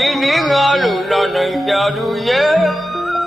ဒီနေ့ငါလိုလာနိုင်ကြသူရဲ့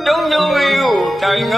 တုံးတုံးလေးကိုတိုင်က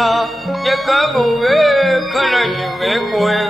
ရက်ကန်းကိုပဲခက်လိုက်ရင်ပဲကွယ်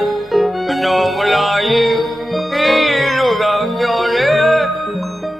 မတော်မလာရင်ပြီးလို့ကညော်လေ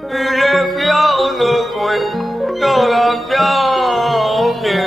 ပြီးလေပြောင်းလို့ကွယ်တော့ကပြောင်းနေ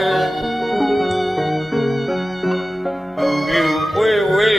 ဘူဝေဝေ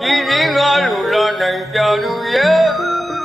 ဒီနေ့ငါလိုလာနိုင်ကြသူရဲ့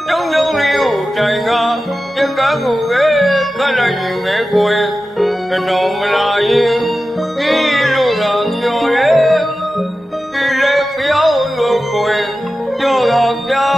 တုံးတုံးလေးကိုတိုင်က က်ကမ်းကိုပဲခက်လိုက်ရင်ပဲကိုယ်ဘတော်မလာရင်ပြီးလို့တော့ညော်လေဒီလေပြောင်းလို့ကိုယ်ကြောက်တော့ပြော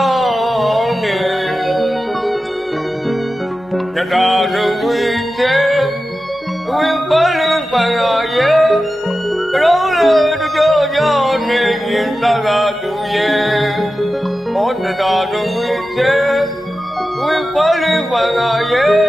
င်းနေတတာလုံးဝီချေဝင်းပါလင်းပန်ရရဲ့ရောလေတကြောကြောနေရင်သာသာသူရဲ့ဟောတတာလုံးဝီချေဝင်း ပါလင်းပန်ရရဲ့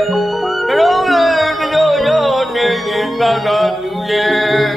ရောလေတကြောကြောနေရင်သာသာသူရဲ့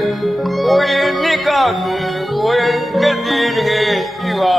ကိုရင်မြစ်ကသူကိုရင်ကတိတကယ်ရှိပါ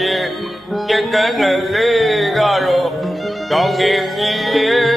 ရဲ့ရက်ကန်းလည်းလေးကတော့ကောင်းကင်ကြီးရဲ့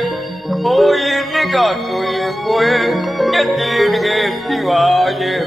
ကိုရင်မြစ်ကသူရင်ကိုရင်ကတိတကယ်ရှိပါရဲ့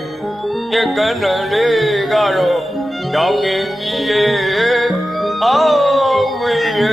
ရက်ကန်းလည်းလေးကတော့ကောင်းကင်ကြီးရဲ့အောင်းဝေး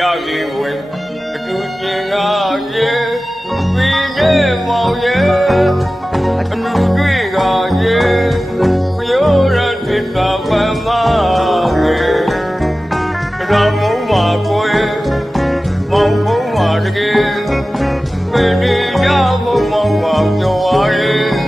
တင်ကြီးလာလေးဝင်အတူကျင်ကရေပြီးနေမောင်ရေအတူတွေ့ကရေပြောရတဲ့တာပမရေဒါမုံမာကိုရေမောင်ဘုံမာတကယ်ပြင်းနေရမုံမောင်မာပြောပါရေ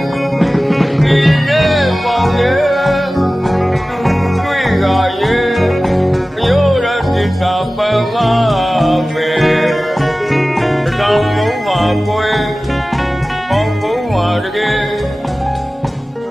သာပမမေတောင်မုံမှာကိုယ်မောင်ဘုံမှာတကယ်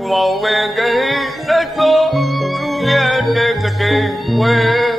မောင်ဝဲကဲလက်တော့သူရဲ့တဲ့ကတဲ့ဝဲဝဲ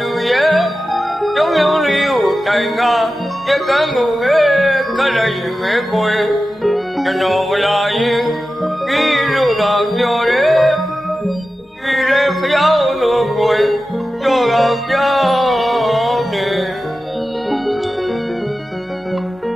နိုင်ကြသူရဲ့ကျုံယုံလေးကိုတိုင်ကရက်ကမ်းကိုပဲခက်လိုက်ရင်ပဲကိုယ်ကျွန်တော်မလာရင်ပြီးလို့တော့ပြောတယ်ဒီလေဖျောင်းလို့ကိုယ်ကြောက်တော့ပြောင်းနေ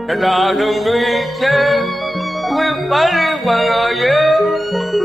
တရားလုံးတွေချဲဝိပါရိပံရဲ့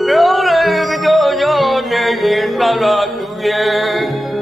ပြောလေကြောကြောနေရင်သာသာသူရဲ့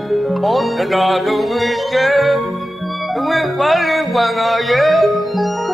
ဟောတရားလူကြီးကျဲသူဝိပါလိဝံငါရဲ့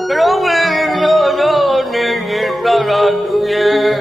ပြောလေကြောကြောနေရင်သာသာသူရဲ့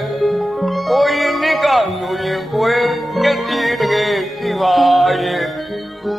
ကိုရင်နိကလူရင်ကိုယ်ကြက်တီတကယ်ရှိပါရဲ့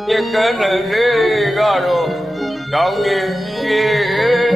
ကြက်ကန်းလေးကတော့တောင်းနေကြီးရဲ့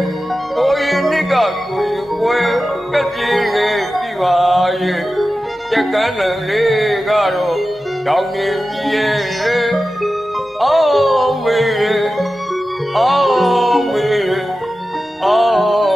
ကိုရင်နိကလူရင်ကိုယ်ကြက်တီတကယ်ရှိပါရဲ့ကြက်ကန်းလေးကတော့ တောင်းနေပြီရဲ့အောင်းမေအောင်းမေအော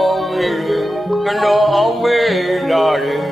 င်းမေကနောအောင်မေလာရဲ့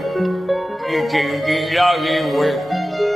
ဒီချင်းဒီလာလေးဝဲ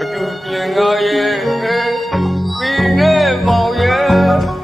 အတူပြင်ကရဲ့ပြီးနေမောင်ရဲ့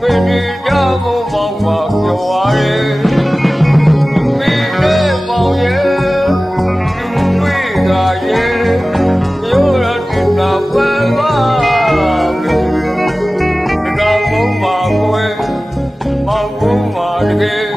ပြင်းနေကြမုံမောင်မာပြောရရဲ့မင်းနဲ့မောင်ရဲ့သူတွေ့ကရဲ့ပြောရတဲ့တာပန်းပါတောင်မုံမာကိုယ်မောင်မုံမာတကယ်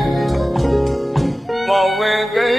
မောင်ဝင်ကဲ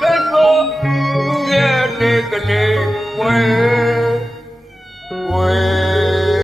တက်တော့သူရဲ့နေကနေဝဲ